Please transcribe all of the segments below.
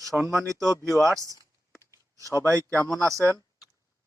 সম্মানিত ভিউয়ার্স সবাই কেমন আছেন?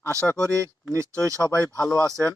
আশা করি নিশ্চয়ই সবাই ভালো আছেন।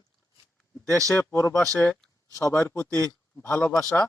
দেশে, প্রবাসে সবার প্রতি ভালোবাসা।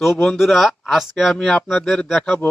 তো বন্ধুরা, আজকে আমি আপনাদের দেখাবো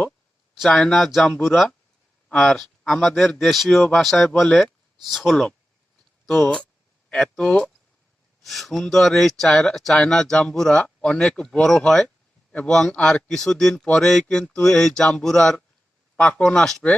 চায়না জাম্বুরা, আর আমাদের দেশীয় ভাষায় বলে সোলম তো এত সুন্দর এই চায়না জাম্বুরা অনেক বড় হয়, এবং আর কিছুদিন পরেই কিন্তু এই জাম্বুরার পাকন আসবে।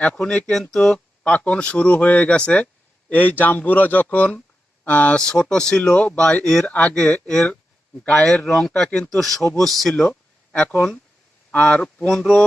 এখনই কিন্তু পাকন শুরু হয়ে গেছে। এই জাম্বুরা যখন ছোট ছিল বা এর আগে এর গায়ের রংটা কিন্তু সবুজ ছিল, এখন আর পনেরো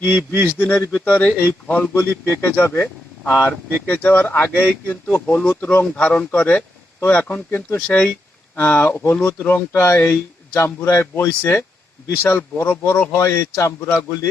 কি বিশ দিনের ভিতরে এই ফলগুলি পেকে যাবে। আর পেকে যাওয়ার আগেই কিন্তু হলুদ রং ধারণ করে। তো এখন কিন্তু সেই হলুদ রংটা এই জাম্বুরায় বইছে। বিশাল বড় বড় হয় এই চাম্বুরাগুলি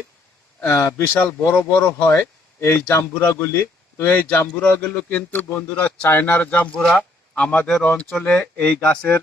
বিশাল বড় বড় হয় এই জাম্বুরাগুলি। তো এই জাম্বুরাগুলো কিন্তু বন্ধুরা চায়নার জাম্বুরা। আমাদের অঞ্চলে এই গাছের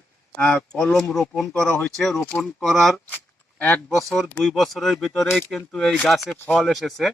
কলম রোপণ করা হয়েছে। রোপণ করার এক বছর, দুই বছরের ভিতরেই কিন্তু এই গাছে ফল এসেছে।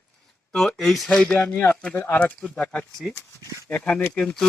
তো এই সাইডে আমি আপনাদের আর একটু দেখাচ্ছি। এখানে কিন্তু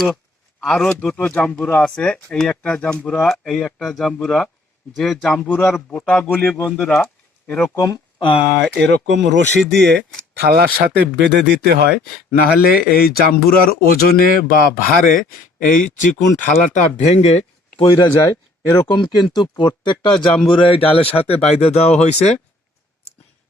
আরও দুটো জাম্বুরা আছে। এই একটা জাম্বুরা, এই একটা জাম্বুরা। যে জাম্বুরার বোটাগুলি বন্ধুরা এরকম এরকম রশি দিয়ে থালার সাথে বেঁধে দিতে হয়। না হলে এই জাম্বুরার ওজনে বা ভারে এই চিকুন থালাটা ভেঙে পইরা যায়। এরকম কিন্তু প্রত্যেকটা জাম্বুরাই ডালের সাথে বাইধে দেওয়া হয়েছে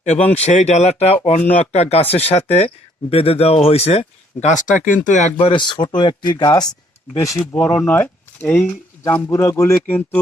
এবং সেই ডালাটা অন্য একটা গাছের সাথে বেঁধে দেওয়া হয়েছে। গাছটা কিন্তু একবারে ছোট একটি গাছ, বেশি বড় নয়। এই জাম্বুরাগুলি কিন্তু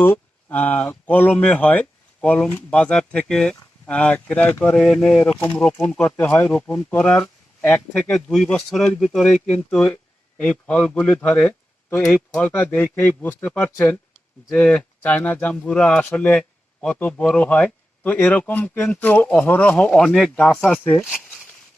কলমে হয়। কলম বাজার থেকে ক্রয় করে এনে এরকম রোপণ করতে হয়। রোপণ করার এক থেকে দুই বছরের ভিতরেই কিন্তু এই ফলগুলি ধরে। তো এই ফলটা দেখেই বুঝতে পারছেন যে চায়না জাম্বুরা আসলে কত বড় হয়। তো এরকম কিন্তু অহরহ অনেক গাছ আছে।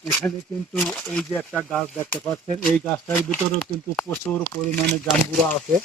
এখানে কিন্তু এই যে একটা গাছ দেখতে পাচ্ছেন, এই গাছটার ভিতরেও কিন্তু প্রচুর পরিমাণে জাম্বুরা আছে।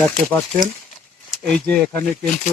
দেখতে পাচ্ছেন, এই যে এখানে কিন্তু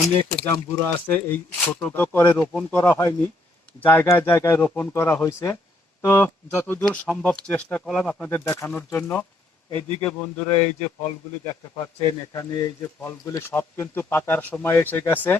অনেক জাম্বুরা আছে, এই ছোট করে রোপণ করা হয়নি, জায়গায় জায়গায় রোপণ করা হয়েছে। তো যতদূর সম্ভব চেষ্টা করলাম আপনাদের দেখানোর জন্য। এইদিকে বন্ধুরা, এই যে ফলগুলি দেখতে পাচ্ছেন, এখানে এই যে ফলগুলি সব কিন্তু পাকার সময় এসে গেছে।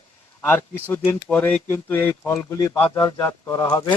আর কিছুদিন পরেই কিন্তু এই ফলগুলি বাজারজাত করা হবে।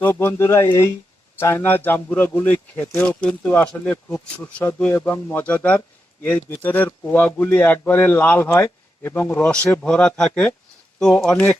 তো বন্ধুরা, এই চায়না জাম্বুরাগুলি খেতেও কিন্তু আসলে খুব সুস্বাদু এবং মজাদার। এর ভিতরের কোয়াগুলি একবারে লাল হয়। এবং রসে ভরা থাকে। তো অনেক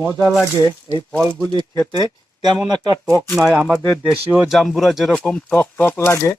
মজা লাগে এই ফলগুলি খেতে। তেমন একটা টক নয়, আমাদের দেশীয় জাম্বুরা যেরকম টক টক লাগে,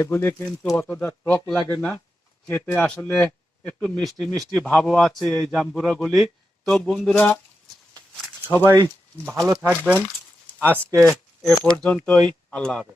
এগুলি কিন্তু অতটা টক লাগে না। খেতে আসলে একটু মিষ্টি মিষ্টি ভাবও আছে এই জাম্বুরাগুলি। তো বন্ধুরা, সবাই ভালো থাকবেন। আজকে এ পর্যন্তই, আল্লাহ হাফেজ।